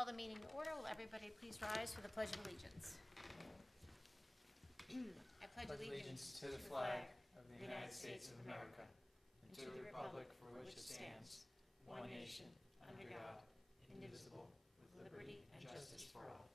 call the meeting to order. Will everybody please rise for the Pledge of Allegiance? I pledge allegiance to the flag of the United States of America and to the republic for which it stands, one nation, under God, indivisible, with liberty and justice for all.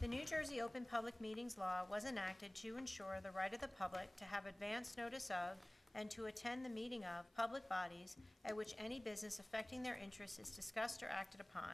The New Jersey Open Public Meetings Law was enacted to ensure the right of the public to have advance notice of and to attend the meeting of public bodies at which any business affecting their interests is discussed or acted upon.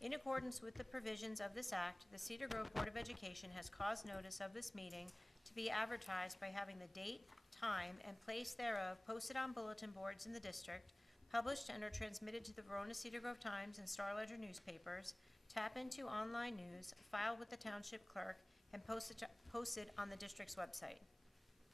In accordance with the provisions of this act, the Cedar Grove Board of Education has caused notice of this meeting to be advertised by having the date, time, and place thereof posted on bulletin boards in the district, published and are transmitted to the Verona Cedar Grove Times and Star Ledger newspapers, TAPinto online news, filed with the township clerk, and posted, posted on the district's website.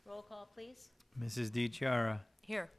Roll call, please. Mrs. DiChiara, Here.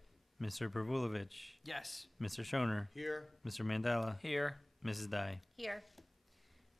Mr. Pervulovich, Yes. Mr. Shoner, Here, Mr. Mandela, Here. Mrs. Dai. Here.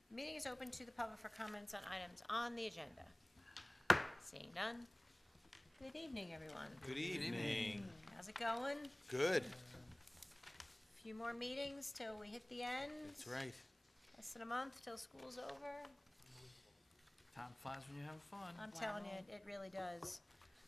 Meeting is open to the public for comments on items on the agenda. Seeing none. Good evening, everyone. good evening. How's it going? Good, A Few more meetings till we hit the end. that's right. Less than a month till school's over. Time flies when you're having fun. I'm telling you, it- it really does.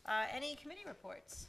Uh, any committee reports?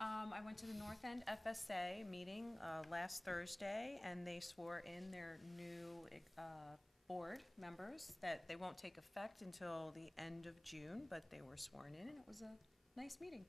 Um, I went to the North End FSA meeting, uh, last Thursday, and they swore in their new, uh, board members that they won't take effect until the end of June, but they were sworn in, and it was a nice meeting.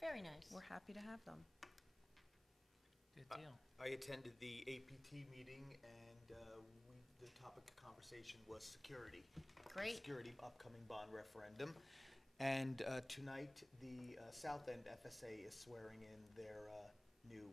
Very nice. We're happy to have them. Good deal. I attended the APT meeting and uh, we, the topic of conversation was security. Great. Security upcoming bond referendum. And uh, tonight, the uh, South End FSA is swearing in their uh, new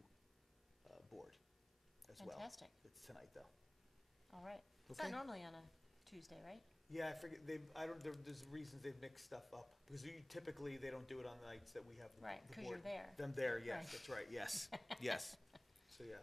uh, board as well. Fantastic. It's tonight, though. All right. It's not Okay. normally on a Tuesday, right? Yeah, I forget, they've, I don't, there, there's reasons they've mixed stuff up. Because you, typically, they don't do it on the nights that we have the Right, the 'cause you're board. there. Them there, yes, Right. that's right, yes, yes. So, yeah,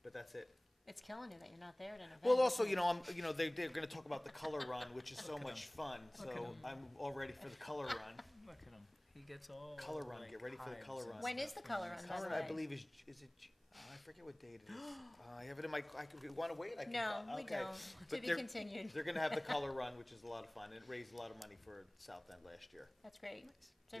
but that's it. It's killing you that you're not there at an event. Well, also, you know, I'm, you know, they, they're gonna talk about the color run, which is so Look at much fun, Look at so 'em. I'm all ready for the color run. Look at him. He gets all. Color run, like, get ready for the hives color and run. When is stuff the color run, by Color the run, I way. believe is, is it, J- oh, I forget what date it is. Uh, I have it in my, I could, if you wanna wait, I can. No, call- we okay. don't. To be they're- continued. They're gonna have the color run, which is a lot of fun, it raised a lot of money for South End last year. That's great. It's their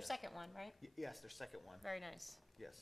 Yeah. second one, right? Y- Yes, their second one, Very nice. yes.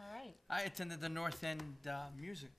All right. I attended the North End uh, music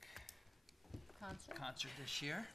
Concert. concert this year.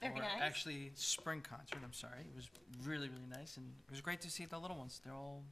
Very Or nice. Actually, spring concert, I'm sorry. It was really, really nice, and it was great to see the little ones. They're all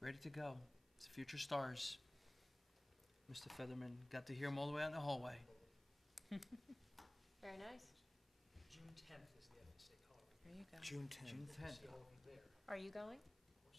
ready to go. It's the future stars. Mr. Featherman got to hear them all the way out in the hallway. Very nice. June tenth is the FSA color. There you go. June tenth. June 10th. See all of you there. Are you going?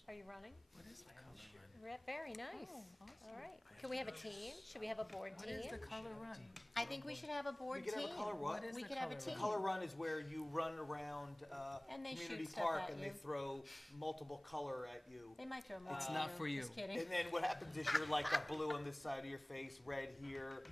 Are you running? What is the color run? Re- Very nice. Oh, awesome. All right. Can we have a team? Should we have a board What is team? the color run? I think we should have a board We could team. have a color what? What is We the could have a color team. run? Color run is where you run around, uh, And they shoot community stuff park at and they you. throw multiple color at you. They might throw more. It's at not for you. Just kidding. And then what happens is you're like got blue on this side of your face, red here.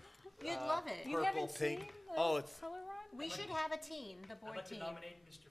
You'd uh, love it. You Purple, haven't seen pink. the Oh, it's- color run? We should have a team, the I'd board like to team. nominate Mr.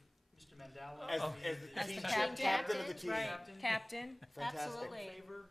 Mr. Mandela. As, to as the As team the cap- team captain of the team. right. Captain. Captain, Fantastic. Absolutely. Favor?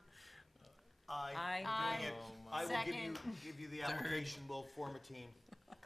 I, I, doing it. Oh I will give you, Second. give you the application, we'll form a team.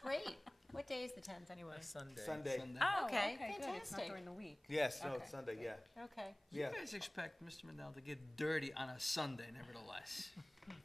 Great. What day is the tenth anyway? Sunday. Sunday. Sunday. Oh, oh, Okay, okay, good. It's not fantastic. during the week. Yes, no, Okay. it's Sunday, yeah, Okay. You yeah. guys expect Mr. Mandel to get dirty on a Sunday, nevertheless.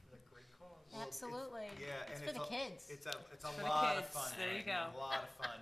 For the great cause. Absolutely. Yeah, It's and for the a- kids. It's a, it's a for the lot of kids. fun. There you Hank, go. A lot of fun.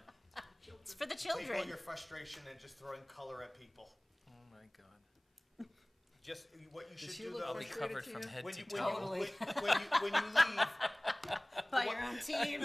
It's for the Take all children. your frustration and just throwing color at people. Oh my God. Just, what you should he do look though. I'll be frustrated covered to from you? head When to you, toe. when you, Totally. when, when you, when you leave, By your own team.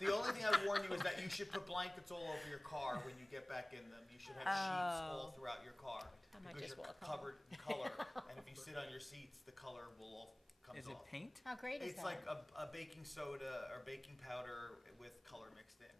the only thing I would warn you is that you should put blankets all over your car when you get back in them. You should have sheets oh. all Oh. throughout your car. I might Because just you're walk home. covered in color, and if you sit on your seats, the color will all comes Is it off. paint? How great is It's that? like a, a baking soda or baking powder with color mixed in.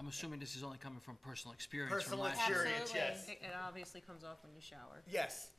I'm assuming this is only coming from personal experience. Personal from last year. experience, yes. It, it obviously comes off when you shower. Yes,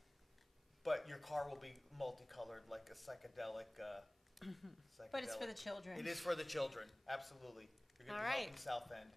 but your car will be multicolored like a psychedelic. Uh, psychedelic. But it's for the children. It is for the children, absolutely. You're gonna All be right. helping South End.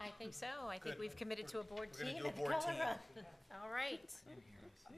I think so. I think Good. we've committed to a board We're gonna team do a at the board color team. run. All right.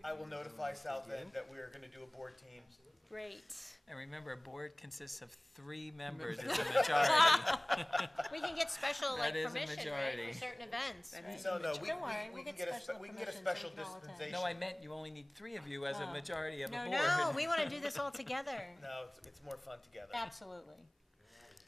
I will notify South End that we are gonna do a board team. Great. And remember, a board consists of three members. It's a majority. We can get special, like, That is a permission, right, majority. for certain events, That right? is No, no, we, Don't worry, we, we we'll can get get a, spe- special we can get a permission so we special can all attend. dispensation. No, I meant you only need three of you as a Oh. majority of a No, board. no, we wanna do this all together. No, it's, it's more fun together. Absolutely.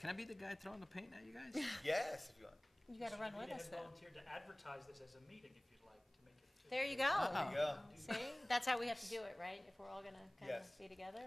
Can I be the guy throwing the paint at you guys? Yes, if you want. You gotta run with us had though. volunteered to advertise this as a meeting if you'd like, to make it. fit. There you go. There you go. See, that's how we have to do it, right? If we're all gonna kinda Yes. be together,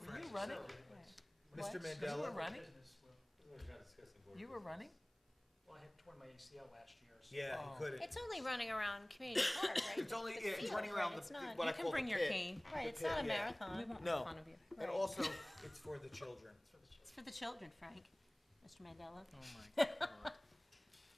or? Were you running? Mr. What? You were Mandela? running? You were running? Well, I had torn my ACL last year, so. Yeah, Oh. you couldn't. It's only running around community park, right? It's only, The yeah, it's field, running right? around the, It's not- what I You can call the bring your pit. cane. Right, the it's not a pit, yeah. We marathon. won't make No. fun of you. And Right. also, it's for the children. It's for the children, Frank, Mr. Mandela. Oh my god.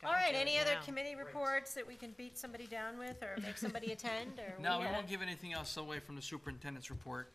All right, any other now. committee reports that we can beat somebody down with, or make somebody attend, or? No, we have- won't give anything else away from the superintendent's report.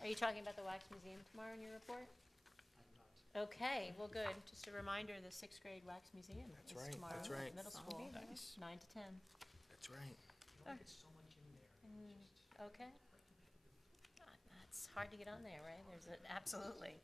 Are you talking about the Wax Museum tomorrow in your report? Okay, well, good. Just a reminder, the sixth grade Wax Museum That's is right, tomorrow that's at right. middle school, be. Nice. nine to ten. That's right. You don't get so much in there. Mm, Okay. Uh, It's hard to get on there, right? There's a, absolutely.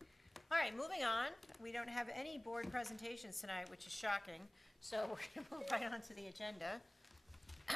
All right, moving on. We don't have any board presentations tonight, which is shocking, so we're gonna move right on to the agenda.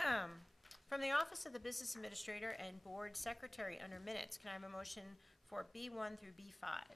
From the Office of the Business Administrator and Board Secretary under minutes, can I have a motion for B one through B five?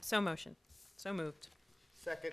So motion. So moved. Second,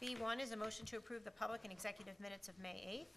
B one is a motion to approve the public and executive minutes of May eighth.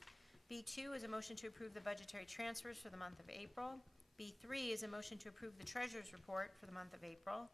B two is a motion to approve the budgetary transfers for the month of April. B three is a motion to approve the treasurer's report for the month of April.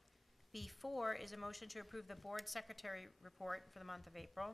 B four is a motion to approve the board secretary report for the month of April.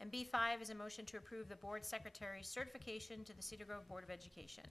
And B five is a motion to approve the board secretary's certification to the Cedar Grove Board of Education.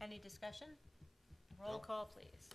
Any discussion? Roll No. call, please.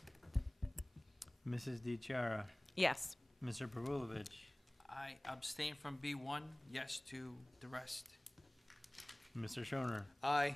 Mrs. DiChiara, Yes. Mr. Pervulovich, I abstain from B1, yes to the rest. Mr. Shoner, aye.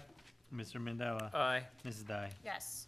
Mr. Mandela, Aye. Mrs. Dai. Yes.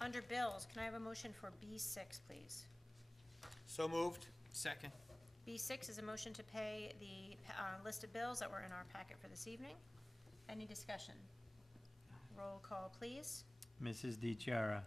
Under bills, can I have a motion for B six, please? So moved. Second, B6 is a motion to pay the uh, list of bills that were in our packet for this evening. Any discussion? Roll call, please. Mrs. DiChiara,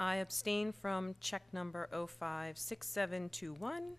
I abstain from check number 056721,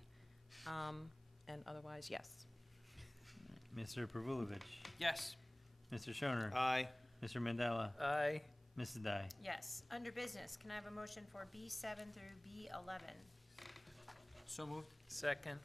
um, and otherwise, yes. Mr. Pervulovich, yes. Mr. Shoner, Aye. Mr. Mandela, Aye. Mrs. Dai. Yes. Under business, can I have a motion for B7 through B11? So moved, Second.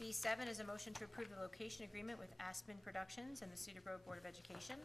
B7 is a motion to approve the location agreement with Aspen Productions and the Cedar Grove Board of Education.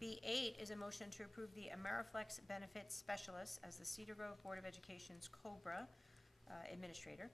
B8 is a motion to approve the Ameriflex Benefits Specialist as the Cedar Grove Board of Education's COBRA uh, Administrator.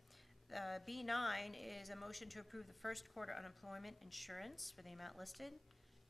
Uh, B9 is a motion to approve the first quarter unemployment insurance for the amount listed.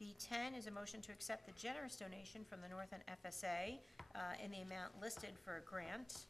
B10 is a motion to accept the generous donation from the North End FSA uh, in the amount listed for a grant.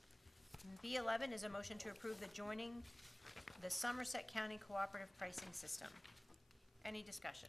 And B11 is a motion to approve the joining the Somerset County Cooperative Pricing System. Any discussion?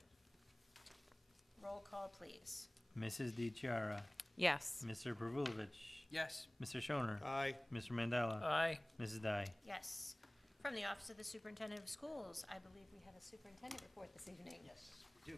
Roll call, please. Mrs. DiChiara, Yes. Mr. Pervulovich, yes. Mr. Shoner, Aye. Mr. Mandela, Aye. Mrs. Dai. Yes. From the Office of the Superintendent of Schools, I believe we have a superintendent report this evening. Yes. Do.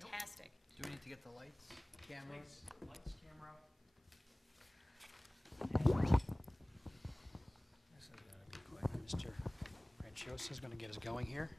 Fantastic. Do we need to get the lights, cameras? Lights, camera. This is gonna be quick. Mr. Franciosa is gonna get us going here.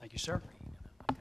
Thank you, sir. to.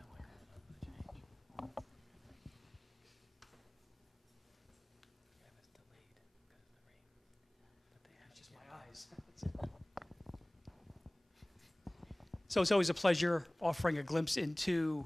So it's always a pleasure offering a glimpse into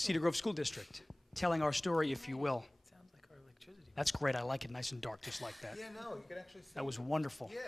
Cedar Grove School District, telling our story, if you will. Sounds like our electricity. That's great. I like it nice and dark, just like that. Yeah, no, you can actually see. That was wonderful. Yeah.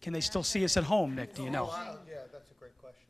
Can they still see us at home, Nick? Do you know? Oh. Yeah, that's a great question.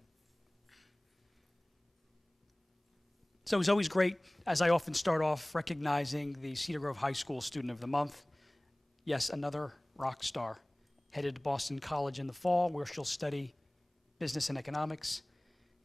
So it was always great, as I often start off, recognizing the Cedar Grove High School Student of the Month. Yes, another rock star. Headed to Boston College in the fall, where she'll study business and economics.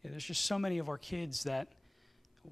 Yeah, there's just so many of our kids that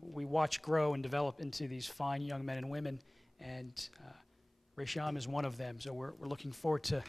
we watch grow and develop into these fine young men and women, and uh, Raysham is one of them. So we're, we're looking forward to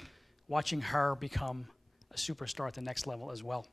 watching her become a superstar at the next level as well.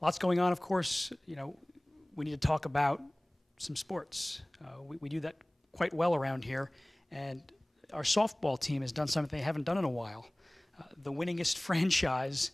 Lots going on, of course. You know, we need to talk about some sports. Uh, we, we do that quite well around here, and our softball team has done something they haven't done in a while. Uh, the winningest franchise,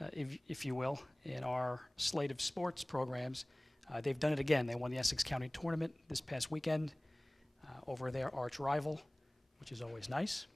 uh, if, if you will, in our slate of sports programs. Uh, they've done it again. They won the Essex County Tournament this past weekend uh, over their arch rival, which is always nice.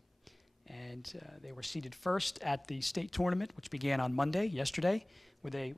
And uh, they were seeded first at the state tournament, which began on Monday, yesterday, where they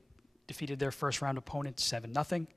defeated their first round opponent 7 0.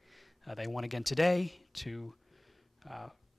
Uh, they won again today to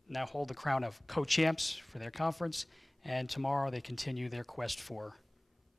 now hold the crown of co champs for their conference. And tomorrow they continue their quest for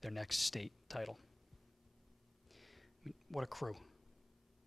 their next state title. What a crew.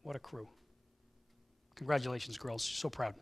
What a crew. Congratulations, girls. So proud.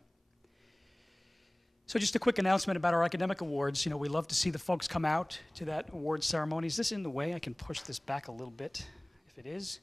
So, just a quick announcement about our academic awards. You know, we love to see the folks come out to that award ceremony. Is this in the way? I can push this back a little bit if it is.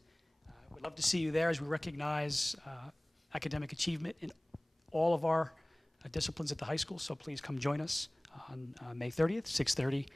Uh, we'd love to see you there as we recognize uh, academic achievement in all of our uh, disciplines at the high school. So, please come join us on uh, May 30th, 6:30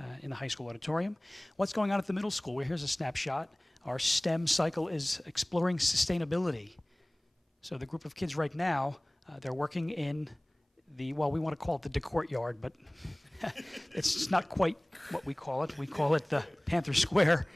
uh, in the high school auditorium. What's going on at the middle school? Well, here's a snapshot. Our STEM cycle is exploring sustainability. So the group of kids right now, uh, they're working in the, well, we want to call it the DeCourt yard, but it's not quite what we call it. We call it the Panther Square.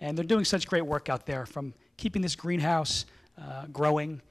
And they're doing such great work out there from keeping this greenhouse uh, growing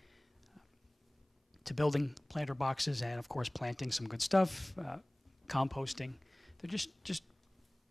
to building planter boxes and, of course, planting some good stuff, uh, composting. They're just, just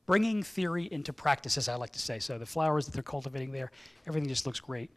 bringing theory into practice, as I like to say. So the flowers that they're cultivating there, everything just looks great.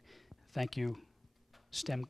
Thank you, STEM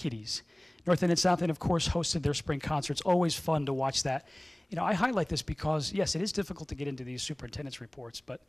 kiddies. North End and South End, of course, hosted their spring concerts. Always fun to watch that. You know, I highlight this because, yes, it is difficult to get into these superintendent's reports, but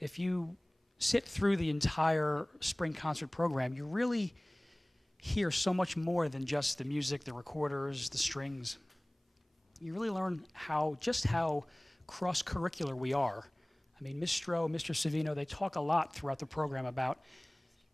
if you sit through the entire spring concert program, you really hear so much more than just the music, the recorders, the strings. You really learn how, just how cross curricular we are. I mean, Ms. Stroh, Mr. Savino, they talk a lot throughout the program about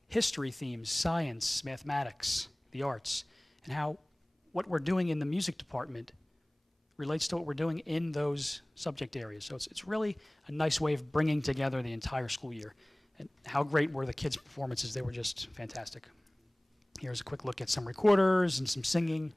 history themes, science, mathematics, the arts, and how what we're doing in the music department relates to what we're doing in those subject areas. So it's, it's really a nice way of bringing together the entire school year. And how great were the kids' performances? They were just fantastic. Here's a quick look at some recorders and some singing,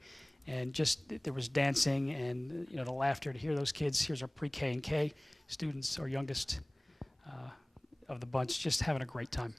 and just there was dancing and you know the laughter to hear those kids. Here's our pre-K and K students, our youngest uh, of the bunch, just having a great time.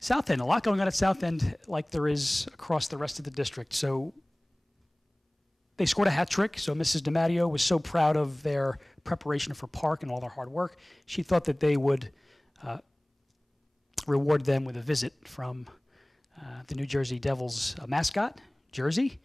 South End, a lot going on at South End, like there is across the rest of the district. So they scored a hat trick. So Mrs. DiMatteo was so proud of their preparation for PARCC and all their hard work. She thought that they would uh, reward them with a visit from uh, the New Jersey Devils uh, mascot, Jersey.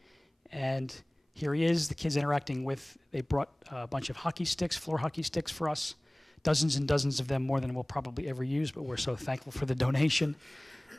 And here he is, the kids interacting with, they brought a bunch of hockey sticks, floor hockey sticks for us dozens and dozens of them, more than we'll probably ever use, but we're so thankful for the donation.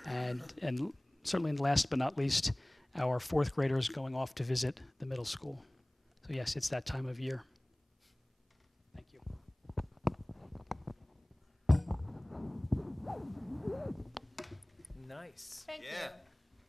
And, and certainly, and last but not least, our fourth graders going off to visit the middle school. So, yes, it's that time of year. Thank you. Nice. Thank you.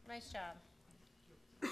Nice job.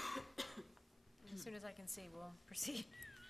As soon as I can see, we'll proceed.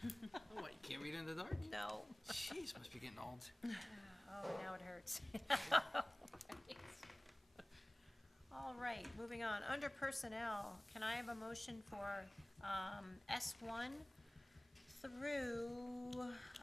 Oh, what, you can't read in the dark? No. Jeez, must be getting old. Oh, now it hurts. All right, moving on. Under personnel, can I have a motion for um, S1 through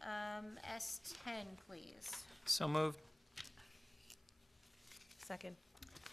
um, S10, please? So moved. Second.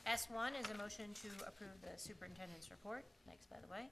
S1 is a motion to approve the superintendent's report. Thanks, by the way.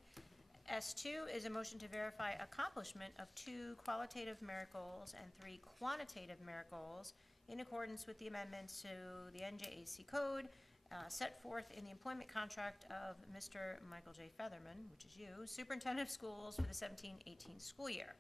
S2 is a motion to verify accomplishment of two qualitative merit goals and three quantitative merit goals in accordance with the amendments to the NJAC code uh, set forth in the employment contract of Mr. Michael J. Featherman, which is you, Superintendent of Schools for the 17-18 school year.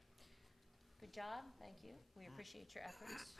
Good job, thank you. We appreciate your efforts.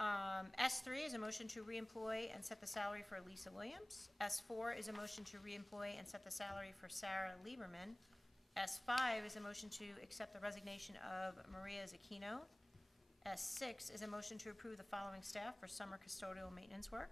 Um, S3 is a motion to reemploy and set the salary for Lisa Williams. S4 is a motion to reemploy and set the salary for Sarah Lieberman. S5 is a motion to accept the resignation of Maria Zakino. S6 is a motion to approve the following staff for summer custodial maintenance work.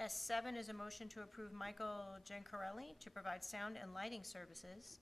S7 is a motion to approve Michael Gencarelli to provide sound and lighting services.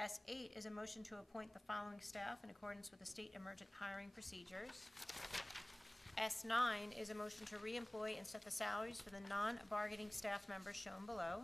S8 is a motion to appoint the following staff in accordance with the state emergent hiring procedures. S nine is a motion to reemploy and set the salaries for the non-bargaining staff members shown below,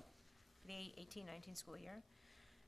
the 18-19 school year.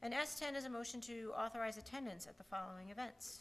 And S ten is a motion to authorize attendance at the following events.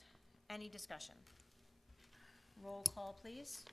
Any discussion? Roll call, please.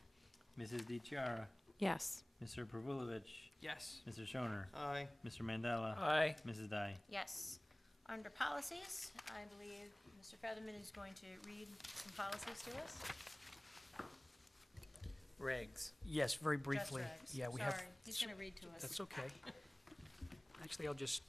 Mrs. DeChiara, Yes. Mr. Pervulovich, Yes. Mr. Shoner, Aye. Mr. Mandela, Aye. Mrs. Dai. Yes. Under policies, I believe Mr. Featherman is going to read some policies to us. Regs. Yes, very Just briefly. regs. Yeah, we have. Sorry, he's gonna read to us. That's okay. Actually, I'll just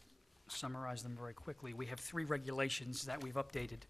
summarize them very quickly. We have three regulations that we've updated.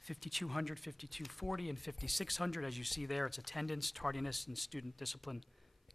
5200, 5240, and 5600. As you see there, it's attendance, tardiness, and student discipline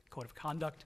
code of conduct.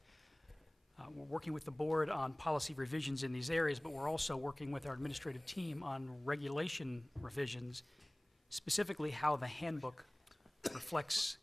Uh, We're working with the board on policy revisions in these areas, but we're also working with our administrative team on regulation revisions, specifically how the handbook reflects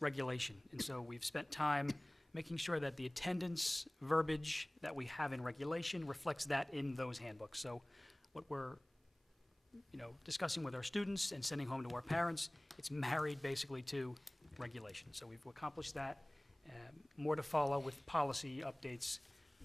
regulation. And so we've spent time making sure that the attendance verbiage that we have in regulation reflects that in those handbooks. So what we're, you know, discussing with our students and sending home to our parents, it's married basically to regulation. So we've accomplished that. Um, More to follow with policy updates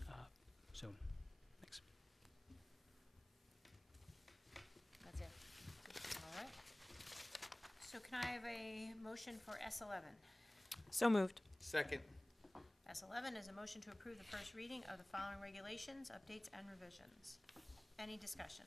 uh, soon. Thanks. That's it. All right. So can I have a motion for S eleven? So moved. Second. S eleven is a motion to approve the first reading of the following regulations, updates, and revisions. Any discussion?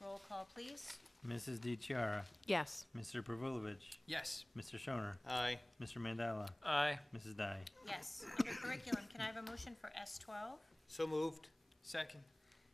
Roll call, please. Mrs. DeChiara, Yes. Mr. Pervulovich, Yes. Mr. Shoner, Aye. Mr. Mandela, Aye. Mrs. Dai. Yes. Under curriculum, can I have a motion for S twelve? So moved. Second.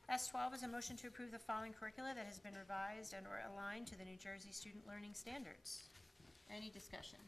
S twelve is a motion to approve the following curricula that has been revised and or aligned to the New Jersey Student Learning Standards. Any discussion?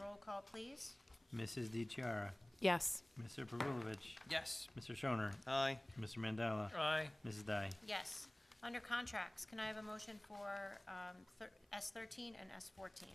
Roll call, please. Mrs. DeChiara, Yes. Mr. Pervulovich, Yes. Mr. Shoner, Aye. Mr. Mandela, Aye. Mrs. Dai. Yes. Under contracts, can I have a motion for um, thir- S thirteen and S fourteen?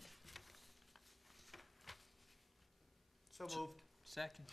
So moved. Second.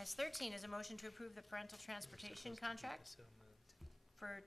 S thirteen is a motion to approve the parental transportation contract for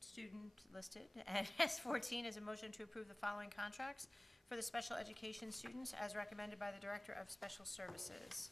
student listed. And S fourteen is a motion to approve the following contracts for the special education students as recommended by the Director of Special Services.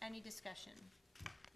Any discussion?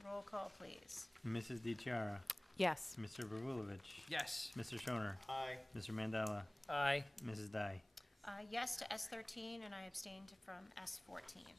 Roll call, please. Mrs. DeChiara, Yes. Mr. Pervulovich, Yes. Mr. Shoner, Aye. Mr. Mandela, Aye. Mrs. Dai. Uh, yes to S thirteen, and I abstained from S fourteen.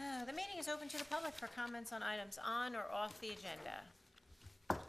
Uh, the meeting is open to the public for comments on items on or off the agenda.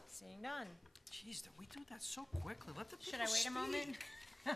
Seeing none. Jeez, did we do that so quickly? Let the people Should I wait a moment? speak.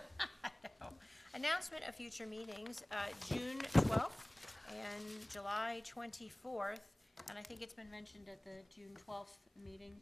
Announcement of future meetings, uh, June twelfth and July twenty-fourth, and I think it's been mentioned at the June twelfth meeting.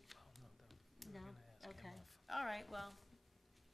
No? Okay. All right, well,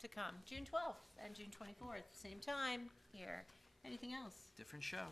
to come, June twelfth and June twenty-fourth, same time here. Anything else? Different show.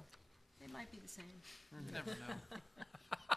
They might be the same. You never know.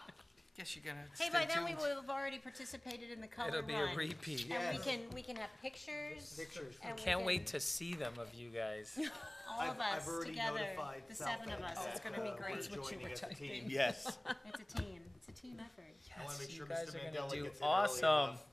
Guess you're gonna Hey, stay by then we will have already participated in the color It'll run. be a repeat. And we Yes. can, we can have pictures. Pictures. and we Can't can- wait to see them of you guys. All of I've- I've us already together, notified the South seven of End us, it's gonna be uh, great. we're joining as a team. Yes. It's a team, it's a team effort. I wanna make Yes, sure you guys Mr. are gonna Mandela do gets in early awesome. enough.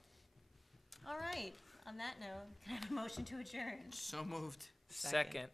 All right, on that note, can I have a motion to adjourn? So moved. Second.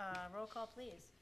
Uh, roll call, please.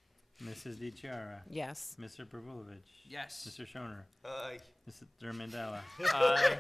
Mrs. DeChiara, Yes. Mr. Pervulovich, Yes. Mr. Shoner, Aye. Mr. Mandela, Aye.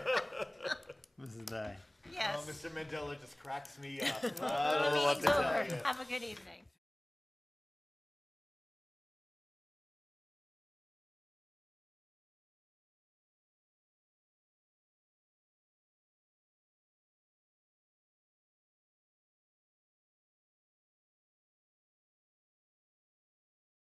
Mrs. Dai. Yes. Oh, Mr. Mandela just cracks me up. I don't know what to meeting's tell over. you. Have a good evening.